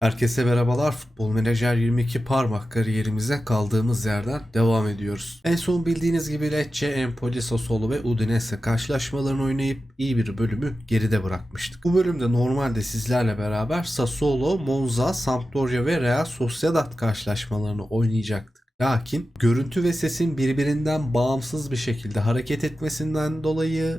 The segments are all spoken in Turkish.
Herkese merhabalar. Futbol Menajer 22 parmak kariyerimize kaldığımız yerden devam ediyoruz. En son bildiğiniz gibi Lecce, Empoli, Sassuolo ve Udinese karşılaşmalarını oynayıp iyi bir bölümü geride bırakmıştık. Bu bölümde normalde sizlerle beraber Sassuolo, Monza, Sampdoria ve Real Sociedad karşılaşmalarını oynayacaktık. Lakin görüntü ve sesin birbirinden bağımsız bir şekilde hareket etmesinden dolayı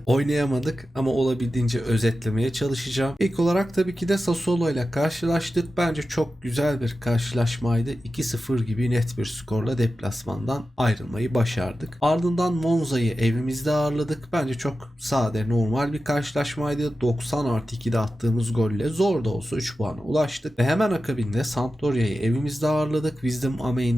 oynayamadık ama olabildiğince özetlemeye çalışacağım. İlk olarak tabii ki de Sassuolo ile karşılaştık. Bence çok güzel bir karşılaşmaydı. 2-0 gibi net bir skorla deplasmandan ayrılmayı başardık. Ardından Monza'yı evimizde ağırladık. Bence çok sade, normal bir karşılaşmaydı. 90 artı 2'de attığımız golle zor da olsa 3 puana ulaştık. Ve hemen akabinde Sampdoria'yı evimizde ağırladık. Wisdom Amein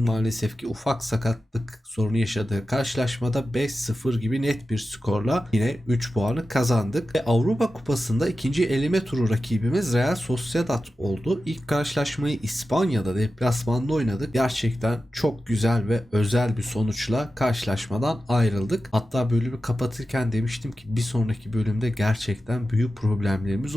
maalesef ki ufak sakatlık sorunu yaşadığı karşılaşmada 5-0 gibi net bir skorla yine 3 puanı kazandık. Ve Avrupa Kupası'nda ikinci eleme turu rakibimiz Real Sociedad oldu. İlk karşılaşmayı İspanya'da deplasmanda oynadık. Gerçekten çok güzel ve özel bir sonuçla karşılaşmadan ayrıldık. Hatta bölümü kapatırken demiştim ki bir sonraki bölümde gerçekten büyük problemlerimiz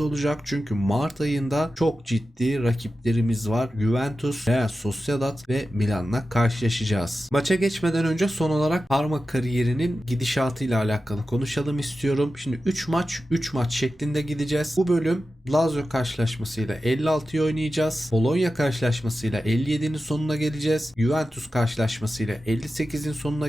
olacak. Çünkü Mart ayında çok ciddi rakiplerimiz var. Juventus, Real Sociedad ve Milan'la karşılaşacağız. Maça geçmeden önce son olarak Parma kariyerinin gidişatıyla alakalı konuşalım istiyorum. Şimdi 3 maç 3 maç şeklinde gideceğiz. Bu bölüm Lazio karşılaşmasıyla 56'yı oynayacağız. Bologna karşılaşmasıyla 57'nin sonuna geleceğiz. Juventus karşılaşmasıyla 58'in sonuna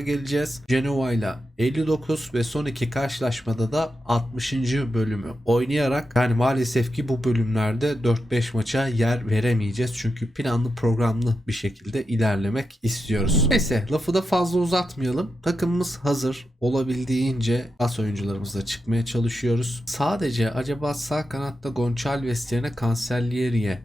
geleceğiz. Genoa ile 59 ve son iki karşılaşmada da 60. bölümü oynayarak yani maalesef ki bu bölümlerde 4-5 maça yer veremeyeceğiz. Çünkü planlı programlı bir şekilde ilerlemek istiyoruz. Neyse lafı da fazla uzatmayalım. Takımımız hazır. Olabildiğince as oyuncularımızla çıkmaya çalışıyoruz. Sadece acaba sağ kanatta Gonçalves yerine Cancellieri'ye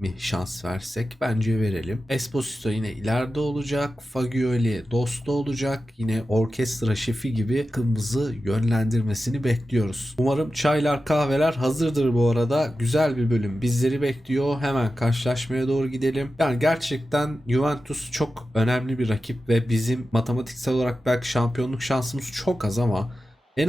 mi şans versek? Bence verelim. Esposito yine ileride olacak. Fagioli Dosto olacak. Yine orkestra şefi gibi takımımızı yönlendirmesini bekliyoruz. Umarım çaylar kahveler hazırdır bu arada. Güzel bir bölüm bizleri bekliyor. Hemen karşılaşmaya doğru gidelim. Yani gerçekten Juventus çok önemli bir rakip ve bizim matematiksel olarak belki şampiyonluk şansımız çok az ama en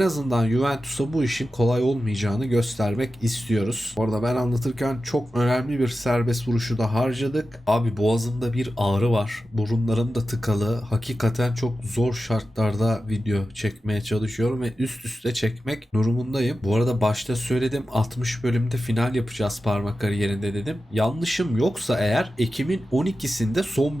azından Juventus'a bu işin kolay olmayacağını göstermek istiyoruz. Orada ben anlatırken çok önemli bir serbest vuruşu da harcadık. Abi boğazımda bir ağrı var. Burunlarım da tıkalı. Hakikaten çok zor şartlarda video çekmeye çalışıyorum ve üst üste çekmek durumundayım. Bu arada başta söyledim 60 bölümde final yapacağız parmak kariyerinde dedim. Yanlışım yoksa eğer Ekim'in 12'sinde son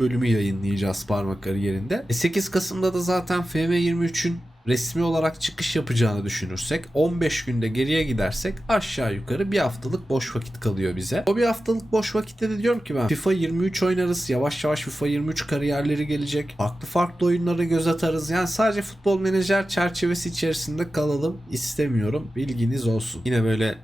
bölümü yayınlayacağız parmak kariyerinde. E 8 Kasım'da da zaten FM23'ün resmi olarak çıkış yapacağını düşünürsek 15 günde geriye gidersek aşağı yukarı bir haftalık boş vakit kalıyor bize. O bir haftalık boş vakitte de diyorum ki ben FIFA 23 oynarız. Yavaş yavaş FIFA 23 kariyerleri gelecek. Farklı farklı oyunlara göz atarız. Yani sadece futbol menajer çerçevesi içerisinde kalalım istemiyorum. Bilginiz olsun. Yine böyle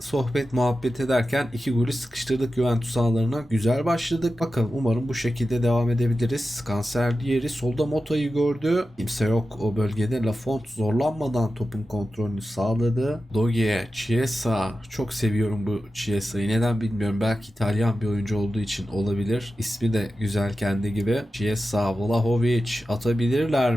sohbet muhabbet ederken iki golü sıkıştırdık Juventus sahalarına. Güzel başladık. Bakalım umarım bu şekilde devam edebiliriz. Kanser diğeri solda Mota'yı gördü. Kimse yok o bölgede. Lafont zorlanmadan topun kontrolünü sağladı. Doge, Chiesa. Çok seviyorum bu Chiesa'yı. Neden bilmiyorum. Belki İtalyan bir oyuncu olduğu için olabilir. İsmi de güzel kendi gibi. Chiesa, Vlahovic atabilirler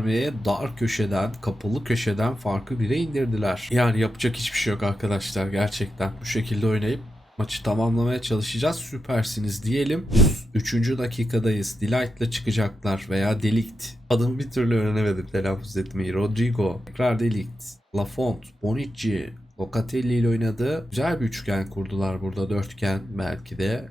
mi? Dar köşeden, kapalı köşeden farkı bire indirdiler. Yani yapacak hiçbir şey yok arkadaşlar gerçekten. Bu şekilde oynayıp maçı tamamlamaya çalışacağız. Süpersiniz diyelim. 3. dakikadayız. Delight'la çıkacaklar veya Delict. Adını bir türlü öğrenemedim telaffuz etmeyi. Rodrigo. Tekrar Delict. Lafont. Bonucci. Locatelli ile oynadı. Güzel bir üçgen kurdular burada. Dörtgen belki de.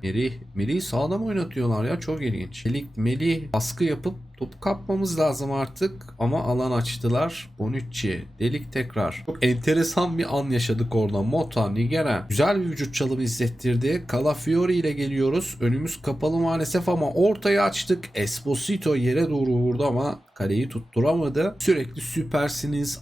Merih. Merih sağda mı oynatıyorlar ya? Çok ilginç. Delict, Melih baskı yapıp topu kapmamız lazım artık. Ama alan açtılar. Bonucci. Delik tekrar. Çok enteresan bir an yaşadık orada. Mota, Nigeren. Güzel bir vücut çalımı izlettirdi. Calafiori ile geliyoruz. Önümüz kapalı maalesef ama ortaya açtık. Esposito yere doğru vurdu ama kaleyi tutturamadı. Sürekli süpersiniz,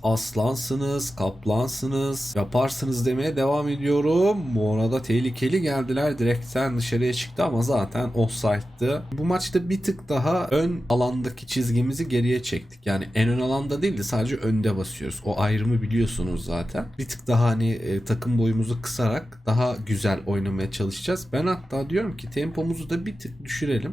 aslansınız, kaplansınız, yaparsınız demeye devam ediyorum. Bu arada tehlikeli geldiler. Direkten dışarıya çıktı ama zaten offside'dı. Bu maçta bir tık daha ön alanda alandaki çizgimizi geriye çektik. Yani en ön alanda değil de sadece önde basıyoruz. O ayrımı biliyorsunuz zaten. Bir tık daha hani e, takım boyumuzu kısarak daha güzel oynamaya çalışacağız. Ben hatta diyorum ki tempomuzu da bir tık düşürelim.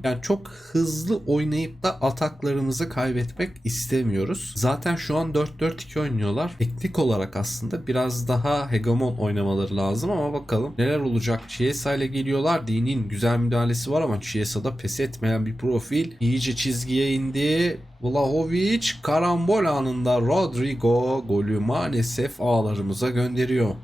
Yani çok hızlı oynayıp da ataklarımızı kaybetmek istemiyoruz. Zaten şu an 4-4-2 oynuyorlar. Teknik olarak aslında biraz daha hegemon oynamaları lazım ama bakalım neler olacak. Chiesa ile geliyorlar. Dinin güzel müdahalesi var ama Chiesa'da pes etmeyen bir profil. İyice çizgiye indi. Vlahovic karambol anında Rodrigo golü maalesef ağlarımıza gönderiyor.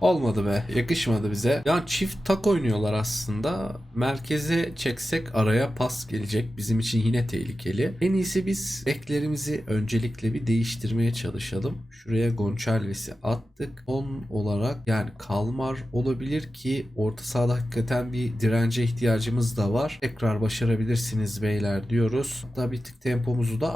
Olmadı be yakışmadı bize. Yani çift tak oynuyorlar aslında. Merkeze çeksek araya pas gelecek. Bizim için yine tehlikeli. En iyisi biz beklerimizi öncelikle bir değiştirmeye çalışalım. Şuraya Gonçalves'i attık. Son olarak yani Kalmar olabilir ki orta sahada hakikaten bir dirence ihtiyacımız da var. Tekrar başarabilirsiniz beyler diyoruz. Hatta bir tık tempomuzu da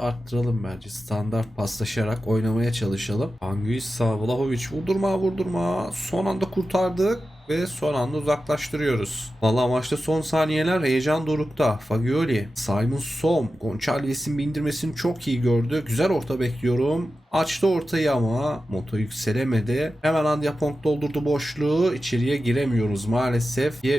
arttıralım bence. Standart paslaşarak oynamaya çalışalım. Anguissa, Vlahovic vurdurma vurdurma. Son anda kurtardık ve son anda uzaklaştırıyoruz. Valla maçta son saniyeler heyecan dorukta. Fagioli, Simon Som, Gonçalves'in bindirmesini çok iyi gördü. Güzel orta bekliyorum. Açtı ortayı ama Moto yükselemedi. Hemen Andiapong doldurdu boşluğu. İçeriye giremiyoruz maalesef. Y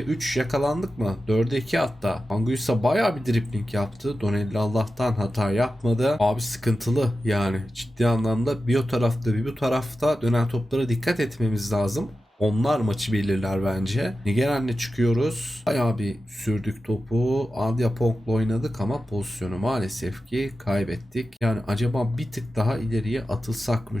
3 yakalandık mı? 4'e 2 hatta. Anguissa bayağı bir dripling yaptı. Donelli Allah'tan hata yapmadı. Abi sıkıntılı yani. Ciddi anlamda bir o tarafta bir bu tarafta dönen toplara dikkat etmemiz lazım. Onlar maçı belirler bence. Nigeren'le çıkıyoruz. Bayağı bir sürdük topu. Adyapong'la oynadık ama pozisyonu maalesef ki kaybettik. Yani acaba bir tık daha ileriye atılsak mı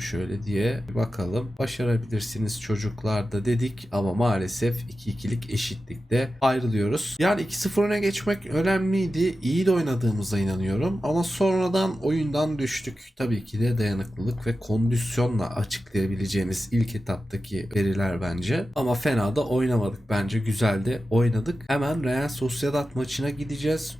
şöyle diye bir bakalım. Başarabilirsiniz çocuklar da dedik ama maalesef 2-2'lik eşitlikte ayrılıyoruz. Yani 2-0 öne geçmek önemliydi. İyi de oynadığımıza inanıyorum. Ama sonradan oyundan düştük. Tabii ki de dayanıklılık ve kondisyonla açıklayabileceğiniz ilk etaptaki veriler bence. Ama fena da oynamadık bence. Güzel de oynadık. Hemen Real Sociedad maçına gideceğiz.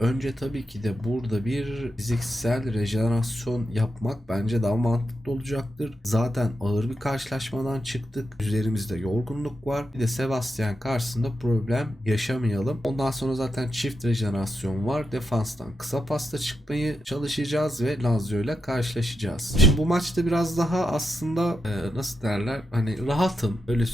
Önce tabii ki de burada bir fiziksel rejenerasyon yapmak bence daha mantıklı olacaktır. Zaten ağır bir karşılaşmadan çıktık. Üzerimizde yorgunluk var. Bir de Sebastian karşısında problem yaşamayalım. Ondan sonra zaten çift rejenerasyon var. Defanstan kısa pasta çıkmayı çalışacağız ve Lazio ile karşılaşacağız. Şimdi bu maçta biraz daha aslında e, nasıl derler hani rahatım öyle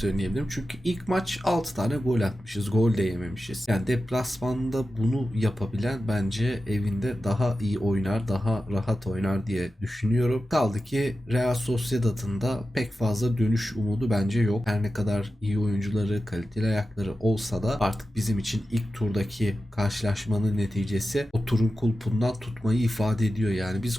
söyleyebilirim. Çünkü ilk maç 6 tane gol atmışız. Gol de yememişiz. Yani deplasmanda bunu yapabilen bence evinde daha iyi oynar, daha rahat oynar diye düşünüyorum. Kaldı ki Real Sociedad'ın da pek fazla dönüş umudu bence yok. Her ne kadar iyi oyuncuları, kaliteli ayakları olsa da artık bizim için ilk turdaki karşılaşmanın neticesi o turun kulpundan tutmayı ifade ediyor. Yani biz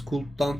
kulptan.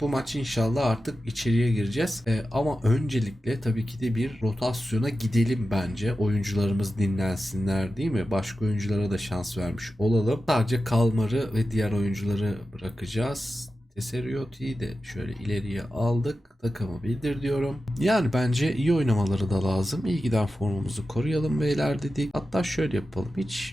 Bu maç inşallah artık içeriye gireceğiz. Ee, ama öncelikle tabii ki de bir rotasyona gidelim bence. Oyuncularımız dinlensinler değil mi? Başka oyunculara da şans vermiş olalım. Sadece Kalmar'ı ve diğer oyuncuları bırakacağız. Teserioti'yi de şöyle ileriye aldık. Takımı bildir diyorum. Yani bence iyi oynamaları da lazım. İyi giden formumuzu koruyalım beyler dedik. Hatta şöyle yapalım. Hiç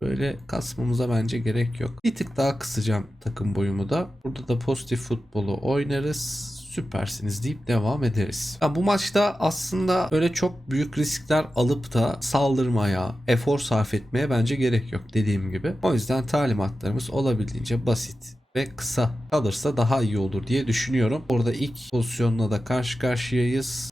böyle kasmamıza bence gerek yok. Bir tık daha kısacağım takım boyumu da. Burada da pozitif futbolu oynarız süpersiniz deyip devam ederiz. Ya bu maçta aslında öyle çok büyük riskler alıp da saldırmaya, efor sarf etmeye bence gerek yok dediğim gibi. O yüzden talimatlarımız olabildiğince basit ve kısa kalırsa daha iyi olur diye düşünüyorum. Orada ilk pozisyonla da karşı karşıyayız.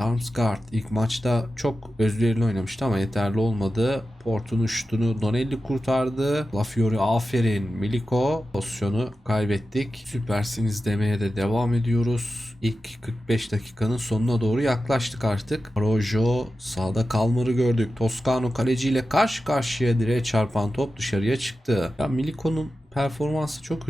Armsgaard ilk maçta çok özverili oynamıştı ama yeterli olmadı. Port'un uçtuğunu Donelli kurtardı. Lafiori aferin. Miliko pozisyonu kaybettik. Süpersiniz demeye de devam ediyoruz. İlk 45 dakikanın sonuna doğru yaklaştık artık. Rojo sağda Kalmar'ı gördük. Toscano kaleciyle karşı karşıya direğe çarpan top dışarıya çıktı. Ya Miliko'nun performansı çok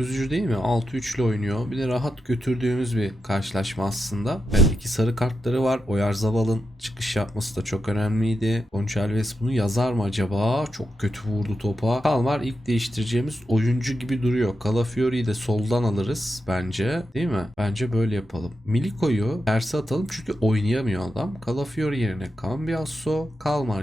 üzücü değil mi? 6-3 ile oynuyor. Bir de rahat götürdüğümüz bir karşılaşma aslında. Evet, iki sarı kartları var. Oyarzabal'ın çıkış yapması da çok önemliydi. Gonçalves bunu yazar mı acaba? Çok kötü vurdu topa. Kalmar ilk değiştireceğimiz oyuncu gibi duruyor. Calafiori'yi de soldan alırız bence. Değil mi? Bence böyle yapalım. Miliko'yu terse atalım çünkü oynayamıyor adam. Calafiori yerine Cambiasso, Kalmar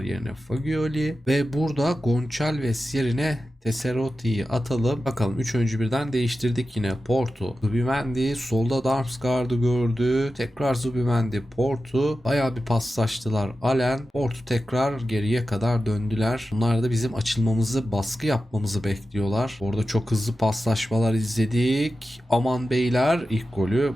yerine Fagioli ve burada Gonçalves yerine Tesserotti'yi atalım. Bakalım 3 oyuncu birden değiştirdik yine. Porto, Zubimendi, solda Darmsgaard'ı gördü. Tekrar Zubimendi, Porto. Bayağı bir paslaştılar. Allen, Porto tekrar geriye kadar döndüler. Bunlar da bizim açılmamızı, baskı yapmamızı bekliyorlar. Orada çok hızlı paslaşmalar izledik. Aman beyler ilk golü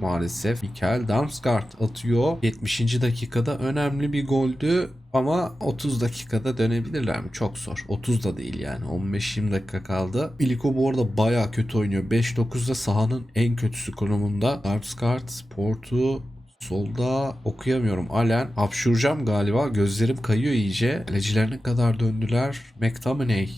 maalesef Mikael Darmsgaard atıyor. 70. dakikada önemli bir goldü. Ama 30 dakikada dönebilirler mi? Çok zor. 30 da değil yani. 15-20 dakika kaldı. Iliko bu arada baya kötü oynuyor. 5-9'da sahanın en kötüsü konumunda. Darmsgaard, Porto, Solda okuyamıyorum. Alen. Hapşuracağım galiba. Gözlerim kayıyor iyice. Kalecilerine kadar döndüler. McTominay.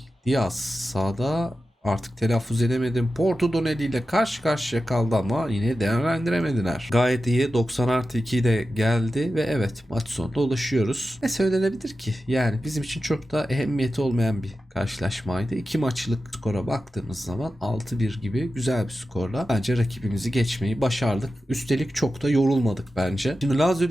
Diaz. Sağda Artık telaffuz edemedim. Porto Donelli ile karşı karşıya kaldı ama yine değerlendiremediler. Gayet iyi. 90 artı 2 de geldi ve evet maç sonuna ulaşıyoruz. Ne söylenebilir ki? Yani bizim için çok da ehemmiyeti olmayan bir karşılaşmaydı. İki maçlık skora baktığımız zaman 6-1 gibi güzel bir skorla bence rakibimizi geçmeyi başardık. Üstelik çok da yorulmadık bence. Şimdi Lazio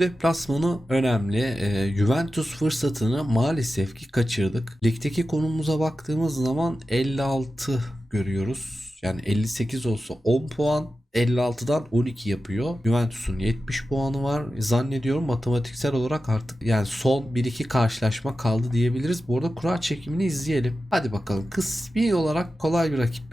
deplasmanı önemli. Ee, Juventus fırsatını maalesef ki kaçırdık. Ligdeki konumumuza baktığımız zaman 56 görüyoruz. Yani 58 olsa 10 puan 56'dan 12 yapıyor. Juventus'un 70 puanı var. Zannediyorum matematiksel olarak artık yani son 1-2 karşılaşma kaldı diyebiliriz. Bu arada kura çekimini izleyelim. Hadi bakalım. Kısmi olarak kolay bir rakip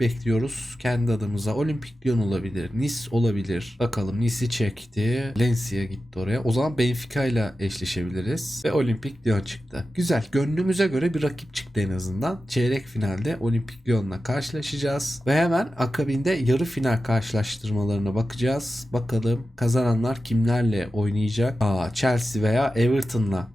bekliyoruz. Kendi adımıza. Olimpik Lyon olabilir. Nice olabilir. Bakalım Nice'i çekti. Valencia gitti oraya. O zaman Benfica ile eşleşebiliriz. Ve Olimpik Lyon çıktı. Güzel. Gönlümüze göre bir rakip çıktı en azından. Çeyrek finalde Olimpik Lyon'la karşılaşacağız. Ve hemen akabinde yarı final karşılaştıracağız araştırmalarına bakacağız. Bakalım kazananlar kimlerle oynayacak? Aa, Chelsea veya Everton'la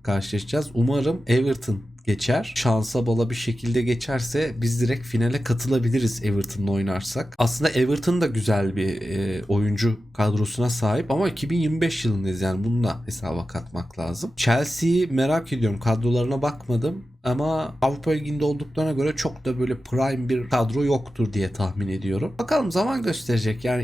karşılaşacağız. Umarım Everton geçer. Şansa bala bir şekilde geçerse biz direkt finale katılabiliriz Everton'la oynarsak. Aslında Everton da güzel bir e, oyuncu kadrosuna sahip ama 2025 yılındayız yani bunu da hesaba katmak lazım. Chelsea'yi merak ediyorum. Kadrolarına bakmadım. Ama Avrupa Ligi'nde olduklarına göre çok da böyle prime bir kadro yoktur diye tahmin ediyorum. Bakalım zaman gösterecek. Yani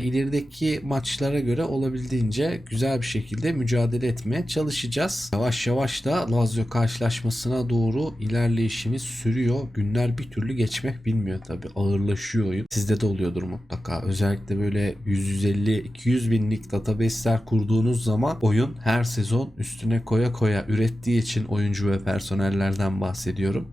ilerideki maçlara göre olabildiğince güzel bir şekilde mücadele etmeye çalışacağız. Yavaş yavaş da Lazio karşılaşmasına doğru ilerleyişimiz sürüyor. Günler bir türlü geçmek bilmiyor tabi. Ağırlaşıyor oyun. Sizde de oluyordur mutlaka. Özellikle böyle 150-200 binlik database'ler kurduğunuz zaman oyun her sezon üstüne koya koya ürettiği için oyuncu ve personellerden bahsediyorum bahsediyorum.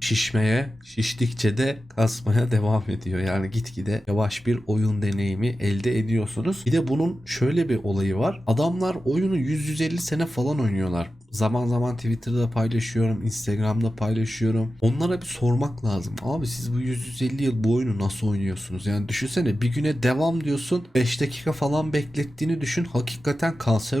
Şişmeye, şiştikçe de kasmaya devam ediyor. Yani gitgide yavaş bir oyun deneyimi elde ediyorsunuz. Bir de bunun şöyle bir olayı var. Adamlar oyunu 100-150 sene falan oynuyorlar. Zaman zaman Twitter'da paylaşıyorum, Instagram'da paylaşıyorum. Onlara bir sormak lazım. Abi siz bu 150 yıl bu oyunu nasıl oynuyorsunuz? Yani düşünsene bir güne devam diyorsun. 5 dakika falan beklettiğini düşün. Hakikaten kanser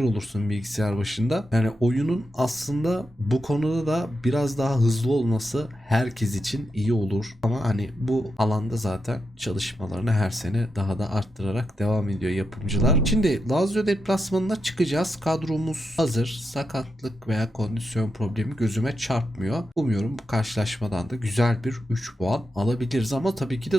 olursun bilgisayar başında. Yani oyunun aslında bu konuda da biraz daha hızlı olması herkes için iyi olur. Ama hani bu alanda zaten çalışmalarını her sene daha da arttırarak devam ediyor yapımcılar. Şimdi Lazio deplasmanına çıkacağız. Kadromuz hazır. Sakatlık veya kondisyon problemi gözüme çarpmıyor. Umuyorum bu karşılaşmadan da güzel bir 3 puan alabiliriz ama tabii ki de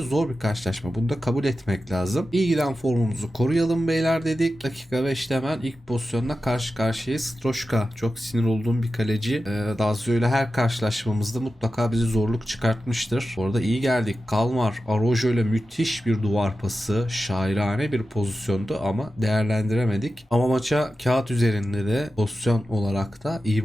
zor bir karşılaşma. Bunu da kabul etmek lazım. İyi giden formumuzu koruyalım beyler dedik. Dakika 5'te hemen ilk pozisyonla karşı karşıyayız. Stroşka çok sinir olduğum bir kaleci. Ee, Lazio ile her karşılaşmamızda mutlaka bizi zorluk çıkartmıştır. Orada iyi geldik. Kalmar, Arojo ile müthiş bir duvar pası. Şairane bir pozisyondu ama değerlendiremedik. Ama maça kağıt üzerinde de pozisyon olarak da iyi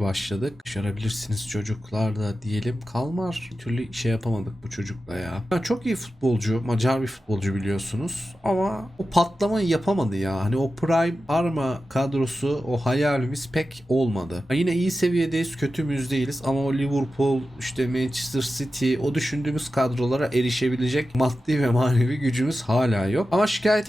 başladık. Başarabilirsiniz çocuklar da diyelim. Kalmar bir türlü şey yapamadık bu çocukla ya. ya. Çok iyi futbolcu. Macar bir futbolcu biliyorsunuz. Ama o patlamayı yapamadı ya. Hani o Prime Arma kadrosu o hayalimiz pek olmadı. Ya yine iyi seviyedeyiz. Kötü müyüz değiliz. Ama o Liverpool işte Manchester City o düşündüğümüz kadrolara erişebilecek maddi ve manevi gücümüz hala yok. Ama şikayet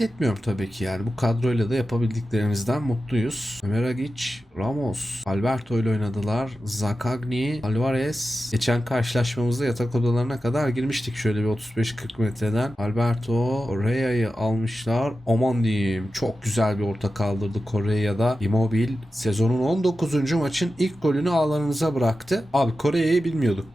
etmiyorum tabii ki yani. Bu kadroyla da yapabildiklerimizden mutluyuz. Ömer Agic, Ramos, Alberto ile oynadılar. Zakagni, Alvarez. Geçen karşılaşmamızda yatak odalarına kadar girmiştik şöyle bir 35-40 metreden. Alberto, Correa'yı almışlar. Aman diyeyim çok güzel bir orta kaldırdı Correa'da. Immobile sezonun 19. maçın ilk golünü ağlarınıza bıraktı. Abi Correa'yı bilmiyorduk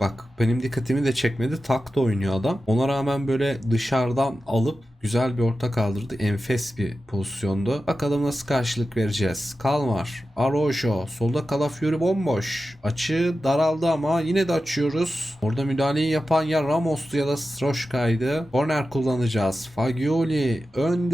bak. Benim dikkatimi de çekmedi. Tak da oynuyor adam. Ona rağmen böyle dışarıdan alıp güzel bir orta kaldırdı. Enfes bir pozisyondu. Bakalım nasıl karşılık vereceğiz. Kalmar, Arojo, solda Calafiori bomboş. Açı daraldı ama yine de açıyoruz. Orada müdahaleyi yapan ya Ramos'tu ya da Stroşka'ydı. Corner kullanacağız. Fagioli ön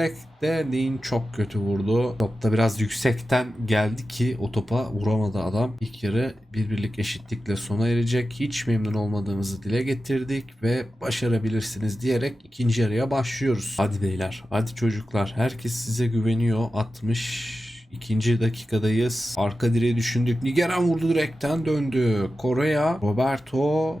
direkte Dean çok kötü vurdu. Top da biraz yüksekten geldi ki o topa vuramadı adam. İlk yarı bir eşitlikle sona erecek. Hiç memnun olmadığımızı dile getirdik ve başarabilirsiniz diyerek ikinci yarıya başlıyoruz. Hadi beyler, hadi çocuklar. Herkes size güveniyor. 60 İkinci dakikadayız. Arka direği düşündük. Nigeran vurdu direkten döndü. Korea, Roberto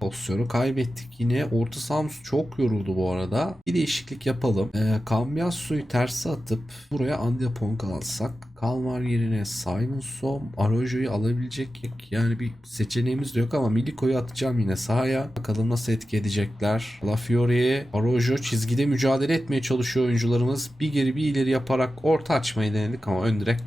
pozisyonu kaybettik yine. Orta sahamız çok yoruldu bu arada. Bir değişiklik yapalım. Ee, Cambiaso'yu terse atıp buraya Andiapong alsak. Kalmar yerine Simon Som, Arojo'yu alabilecek yani bir seçeneğimiz de yok ama Miliko'yu atacağım yine sahaya. Bakalım nasıl etki edecekler. La Fiore, Arojo çizgide mücadele etmeye çalışıyor oyuncularımız. Bir geri bir ileri yaparak orta açmayı denedik ama ön direk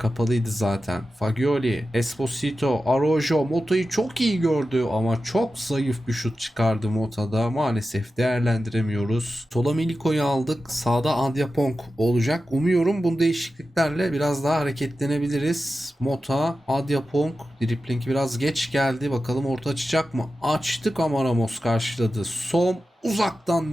kapalıydı zaten. Fagioli, Esposito, Arojo Mota'yı çok iyi gördü ama çok zayıf bir şut çıkardı Mota'da. Maalesef değerlendiremiyoruz. Sola Miliko'yu aldık. Sağda Andiapong olacak. Umuyorum bu değişikliklerle biraz daha hareketlenebiliriz. Mota, Adyapong, dripling biraz geç geldi. Bakalım orta açacak mı? Açtık ama Ramos karşıladı. Som uzaktan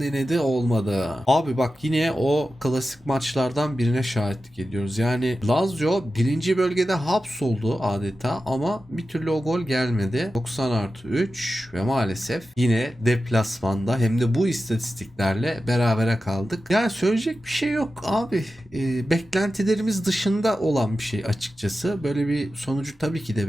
denedi olmadı. Abi bak yine o klasik maçlardan birine şahitlik ediyoruz. Yani Lazio birinci bölgede hapsoldu adeta ama bir türlü o gol gelmedi. 90 artı 3 ve maalesef yine deplasmanda hem de bu istatistiklerle berabere kaldık. Yani söyleyecek bir şey yok abi. Ee, beklentilerimiz dışında olan bir şey açıkçası. Böyle bir sonucu tabii ki de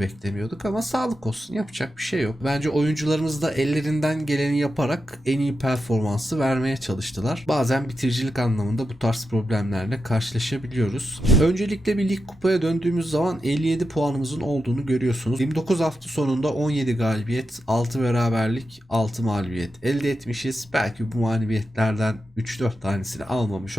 beklemiyorduk ama sağlık olsun yapacak bir şey yok. Bence oyuncularımız da ellerinden geleni yaparak en iyi performansı vermeye çalıştılar. Bazen bitiricilik anlamında bu tarz problemlerle karşılaşabiliyoruz. Öncelikle bir lig kupaya döndüğümüz zaman 57 puanımızın olduğunu görüyorsunuz. 29 hafta sonunda 17 galibiyet, 6 beraberlik, 6 mağlubiyet elde etmişiz. Belki bu mağlubiyetlerden 3-4 tanesini almamış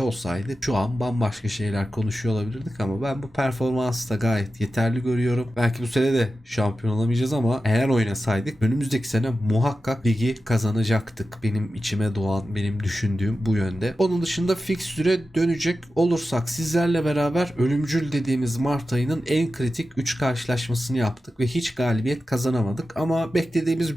olsaydık şu an bambaşka şeyler konuşuyor olabilirdik ama ben bu performansı da gayet yeterli görüyorum. Belki bu sene de şampiyon olamayacağız ama eğer oynasaydık önümüzdeki sene muhakkak ligi kazanacaktık. Benim içime doğan, benim düşündüğüm bu yönde. Onun dışında fikstüre dönecek olursak sizlerle beraber ölümcül dediğimiz Mart ayının en kritik 3 karşılaşmasını yaptık ve hiç galibiyet kazanamadık ama beklediğimiz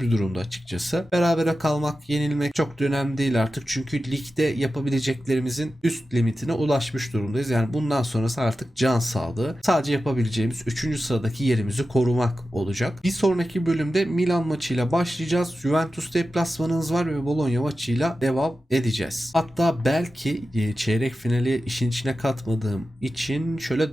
bir durumda açıkçası. Berabere kalmak, yenilmek çok da önemli değil artık çünkü ligde yapabileceklerimizin üst limitine ulaşmış durumdayız. Yani bundan sonrası artık can sağlığı. Sadece yapabileceğimiz 3. sıradaki yerimizi korumak olacak. Bir sonraki bölümde Milan maçıyla başlayacağız. Juventus deplasmanımız var ve Bologna maçıyla devam edeceğiz. Hatta belki e, çeyrek finali işin içine katmadığım için şöyle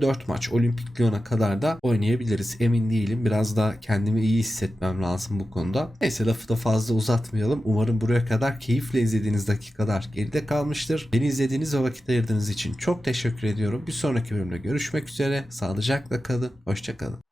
4 maç Olimpik Lyon'a kadar da oynayabiliriz. Emin değilim. Biraz da kendimi iyi hissetmem lazım bu konuda. Neyse lafı da fazla uzatmayalım. Umarım buraya kadar keyifle izlediğiniz dakikalar geride kalmıştır. Beni izlediğiniz ve vakit ayırdığınız için çok teşekkür ediyorum. Bir sonraki bölümde görüşmek üzere. Sağlıcakla kalın. Hoşçakalın.